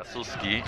Krasuski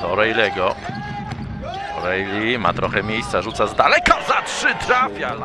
do O'Reilly'ego. O'Reilly ma trochę miejsca, rzuca z daleka, za trzy trafia.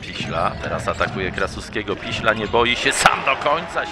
Piśla teraz atakuje Krasuskiego. Piśla nie boi się sam do końca.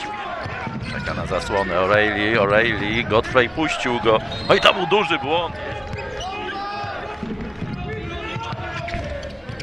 Czeka na zasłonę O'Reilly, O'Reilly, Godfrey puścił go. No i to był duży błąd.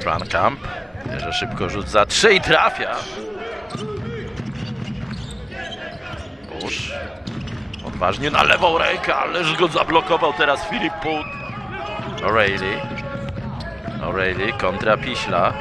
Frankamp bierze szybko rzut za trzy i trafia. Bush odważnie na lewą rękę, ależ go zablokował teraz Filip Put. O'Reilly. O'Reilly kontra Piśla.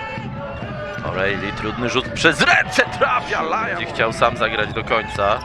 O'Reilly trudny rzut przez ręce trafia Lion. Chciał sam zagrać do końca.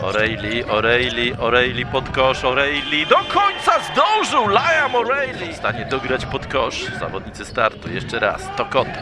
O'Reilly, O'Reilly, O'Reilly pod kosz, O'Reilly do końca zdążył Liam O'Reilly. W stanie dograć pod kosz. Zawodnicy startu, jeszcze raz, Tokoto.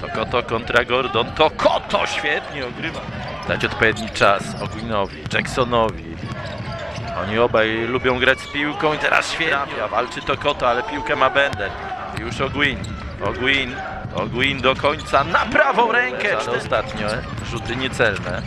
Tokoto kontra Gordon, Tokoto świetnie ogrywa. Dać odpowiedni czas Ogwinowi, Jacksonowi. Oni obaj lubią grać z piłką i teraz świetnie. Walczy Tokoto, ale piłkę ma Bender. Już Ogwin, Ogwin, Ogwin do końca na prawą rękę. Ale ostatnio rzuty niecelne.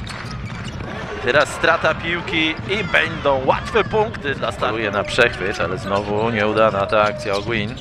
Teraz strata piłki i będą łatwe punkty dla Staruje na przechwyt, ale znowu nieudana ta akcja Ogwin.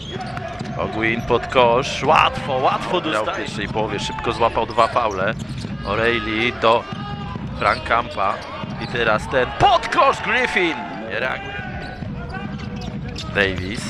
Ogwin pod kosz, łatwo, łatwo dostał. W pierwszej połowie szybko złapał dwa faule. O'Reilly do Frank Kampa i teraz ten pod kosz Griffin. Nie reaguje. Davis.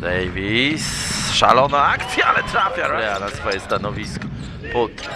Davis. Szalona akcja, ale trafia Rea na swoje stanowisko. Put.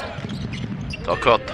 Tokoto.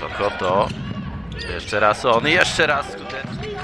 Tokoto. Jeszcze raz on, jeszcze raz skutecznie.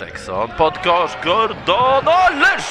Jackson pod kosz, Gordon, ależ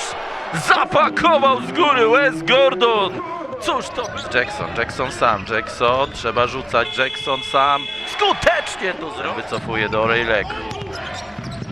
zapakował z góry Wes Gordon. Cóż to? Jackson, Jackson sam, Jackson, trzeba rzucać, Jackson sam. Skutecznie to zrobił. Wycofuje do O'Reilly'ego.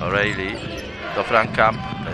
O'Reilly do Franka,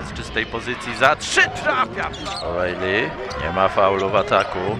z czystej pozycji za trzy trafia. O'Reilly, nie ma faulu w ataku.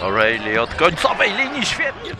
O'Reilly od końcowej linii świetnie.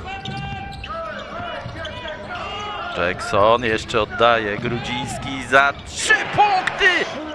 Jackson jeszcze oddaje. Grudziński za trzy punkty!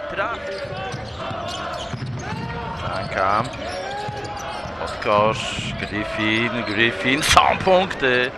Traf. Franka. Pod kosz. Griffin, Griffin. Są punkty!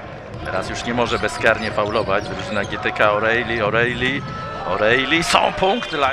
Teraz już nie może bezkarnie faulować. Drużyna GTK O'Reilly, O'Reilly, O'Reilly. Są punkty! Ma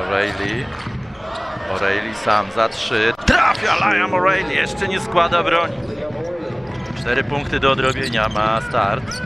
O'Reilly. O'Reilly sam za trzy. Trafia Liam O'Reilly. Jeszcze nie składa broni. Cztery punkty do odrobienia ma start.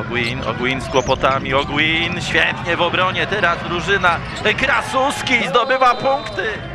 Ogwin, Ogwin z kłopotami, Ogwin świetnie w obronie, teraz drużyna Krasuski zdobywa punkty.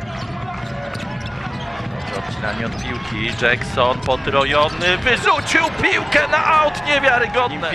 Odcinanie od piłki, Jackson potrojony, wyrzucił piłkę na aut, niewiarygodne.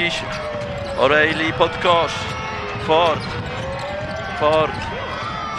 O'Reilly pod kosz, Ford, Ford,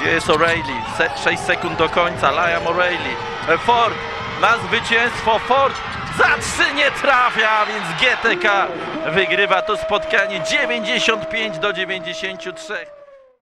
gdzie jest O'Reilly? Se 6 sekund do końca, Liam O'Reilly, Ford na zwycięstwo, Ford za trzy nie trafia, więc GTK wygrywa to spotkanie. 95 do 93.